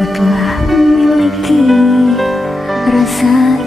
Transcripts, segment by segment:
Telah memiliki rasa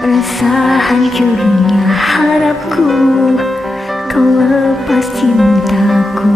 Rasa hancurnya harapku Kau lepas cintaku.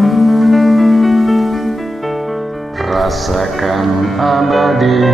Rasakan abadi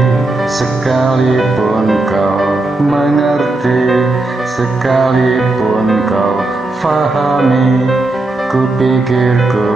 sekalipun kau mengerti Sekalipun kau fahami Ku pikir ku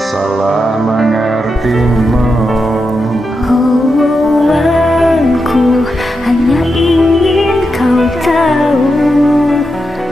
salah mengertimu. Aku hanya ingin kau tahu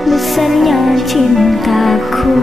Besarnya cintaku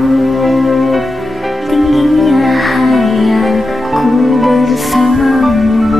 Tingginya hayalku bersamamu.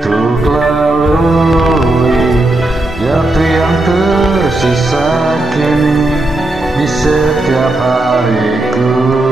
Untuk lalui waktu yang tersisa kini Di setiap hariku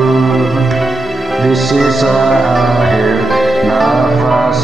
Di sisa akhir nafas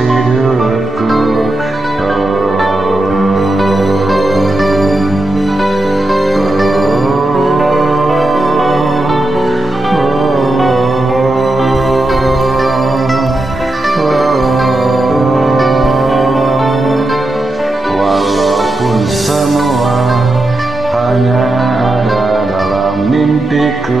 mimpiku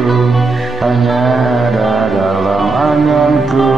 Hanya ada dalam anganku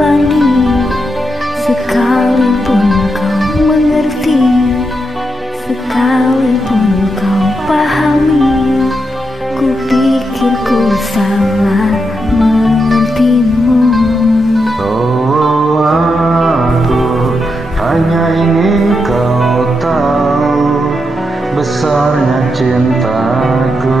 cintaku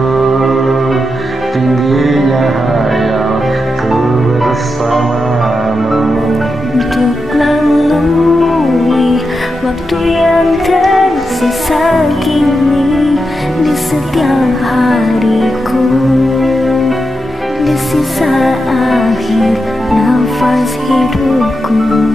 Tingginya hayalku bersamamu. Untuk lalui waktu yang tersisa kini Di setiap hariku. Di sisa akhir nafas hidupku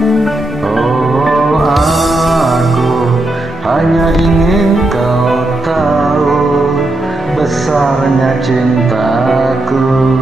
Besarnya cintaku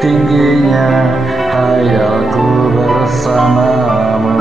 Tingginya hayalku bersamamu.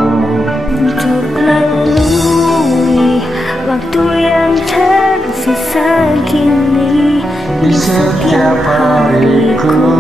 Untuk lalui waktu yang tersisa kini Di setiap hariku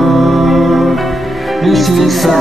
Di sisa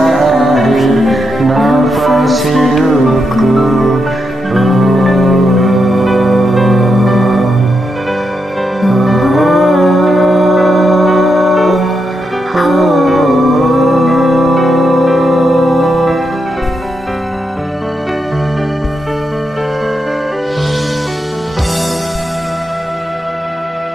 akhir nafas hidupku